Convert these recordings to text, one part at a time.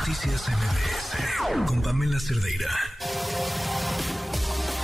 Noticias MBS con Pamela Cerdeira.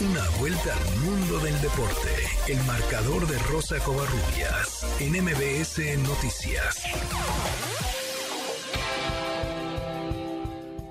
Una vuelta al mundo del deporte. El marcador de Rosa Covarrubias en MBS Noticias.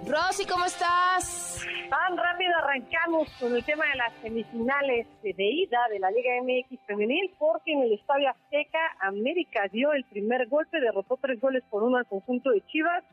Rosy, ¿cómo estás? Tan rápido arrancamos con el tema de las semifinales de ida de la Liga MX femenil porque en el Estadio Azteca América dio el primer golpe, derrotó tres goles por uno al conjunto de Chivas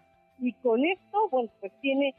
y con esto, bueno, pues tiene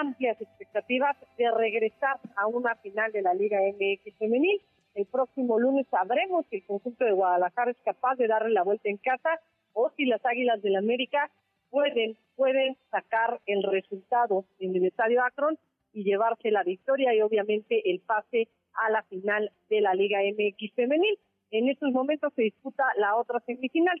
amplias expectativas de regresar a una final de la Liga MX femenil. El próximo lunes sabremos si el conjunto de Guadalajara es capaz de darle la vuelta en casa o si las Águilas del la América pueden pueden sacar el resultado en el Estadio Akron y llevarse la victoria y obviamente el pase a la final de la Liga MX femenil. En estos momentos se disputa la otra semifinal.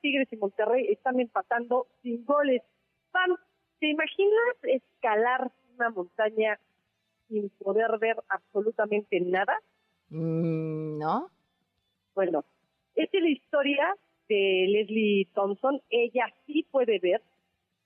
Tigres y Monterrey están empatando sin goles. ¿Te imaginas escalar una montaña sin poder ver absolutamente nada? Mm, no. Bueno, esta es la historia de Leslie Thompson. Ella sí puede ver,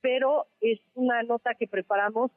pero es una nota que preparamos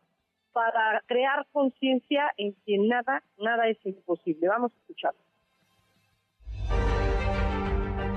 para crear conciencia en que nada, nada es imposible. Vamos a escuchar.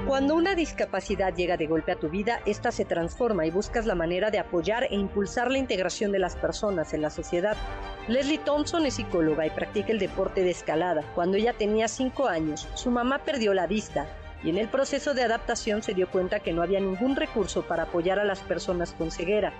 Cuando una discapacidad llega de golpe a tu vida, esta se transforma y buscas la manera de apoyar e impulsar la integración de las personas en la sociedad. Leslie Thompson es psicóloga y practica el deporte de escalada. Cuando ella tenía 5 años, su mamá perdió la vista y en el proceso de adaptación se dio cuenta que no había ningún recurso para apoyar a las personas con ceguera.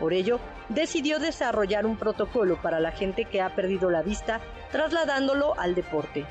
Por ello, decidió desarrollar un protocolo para la gente que ha perdido la vista, trasladándolo al deporte.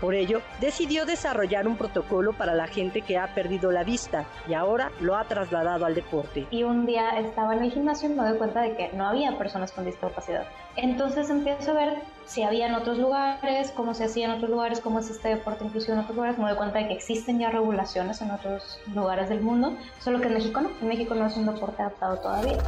Por ello, decidió desarrollar un protocolo para la gente que ha perdido la vista y ahora lo ha trasladado al deporte. Y un día estaba en el gimnasio y me doy cuenta de que no había personas con discapacidad. Entonces empiezo a ver si había en otros lugares, cómo se hacía en otros lugares, cómo es este deporte inclusivo en otros lugares. Me doy cuenta de que existen ya regulaciones en otros lugares del mundo, solo que en México no. En México no es un deporte adaptado todavía.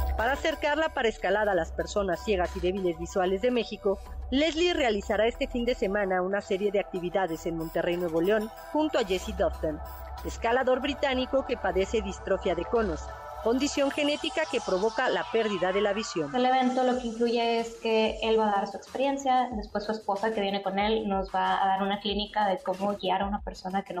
Para acercarla para escalada a las personas ciegas y débiles visuales de México, Leslie realizará este fin de semana una serie de actividades en Monterrey, Nuevo León, junto a Jesse Dufton, escalador británico que padece distrofia de conos, condición genética que provoca la pérdida de la visión. El evento lo que incluye es que él va a dar su experiencia, después su esposa que viene con él nos va a dar una clínica de cómo guiar a una persona que no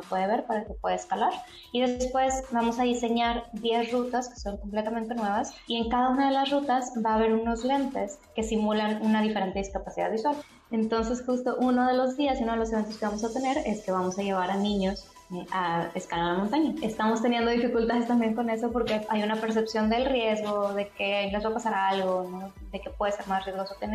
puede ver para que pueda escalar y después vamos a diseñar 10 rutas que son completamente nuevas y en cada una de las rutas va a haber unos lentes que simulan una diferente discapacidad visual. Entonces justo uno de los días y uno de los eventos que vamos a tener es que vamos a llevar a niños a escalar la montaña. Estamos teniendo dificultades también con eso porque hay una percepción del riesgo, de que les va a pasar algo, de que puede ser más riesgoso que en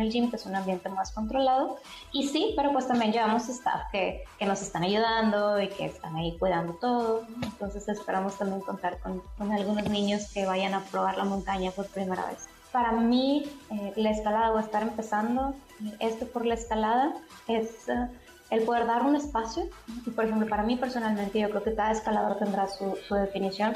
el gym, que es un ambiente más controlado. Y sí, pero pues también llevamos staff que, que nos están ayudando y que están ahí cuidando todo. Entonces esperamos también contar con, con, algunos niños que vayan a probar la montaña por primera vez. Para mí, eh, la escalada o estar empezando esto por la escalada es... Uh, el poder dar un espacio. Y por ejemplo, para mí personalmente, yo creo que cada escalador tendrá su, su definición,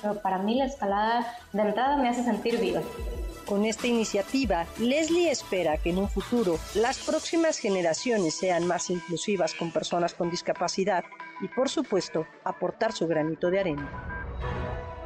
pero para mí la escalada de entrada me hace sentir viva. Con esta iniciativa, Leslie espera que en un futuro las próximas generaciones sean más inclusivas con personas con discapacidad y, por supuesto, aportar su granito de arena.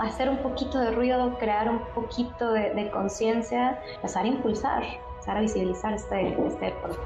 Hacer un poquito de ruido, crear un poquito de, de conciencia, empezar a impulsar, empezar a visibilizar este, este deporte.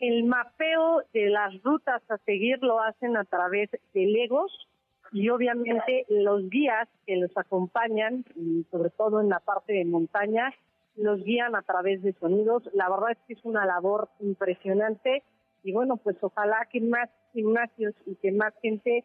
El mapeo de las rutas a seguir lo hacen a través de Legos y obviamente los guías que los acompañan, y sobre todo en la parte de montaña, los guían a través de sonidos. La verdad es que es una labor impresionante y bueno, pues ojalá que más gimnasios y que más gente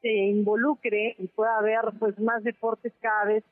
se involucre y pueda haber pues más deportes cada vez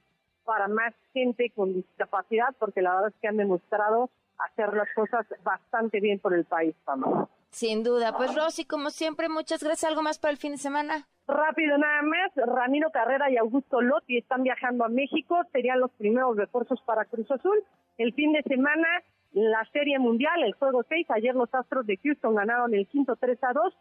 para más gente con discapacidad, porque la verdad es que han demostrado hacer las cosas bastante bien por el país, Pamela. Sin duda. Pues Rosy, como siempre, muchas gracias. ¿Algo más para el fin de semana? Rápido nada más, Ramiro Carrera y Augusto Lotti están viajando a México, serían los primeros refuerzos para Cruz Azul. El fin de semana, la Serie Mundial, el Juego 6, ayer los Astros de Houston ganaron el quinto 3 a 2,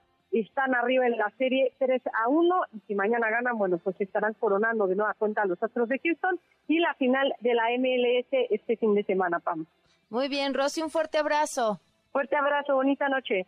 están arriba en la Serie 3 a 1 y si mañana ganan, bueno, pues estarán coronando de nueva cuenta a los Astros de Houston y la final de la MLS este fin de semana, Pam. Muy bien, Rosy, un fuerte abrazo. Fuerte abrazo, bonita noche.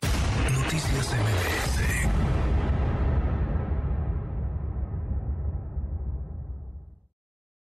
Noticias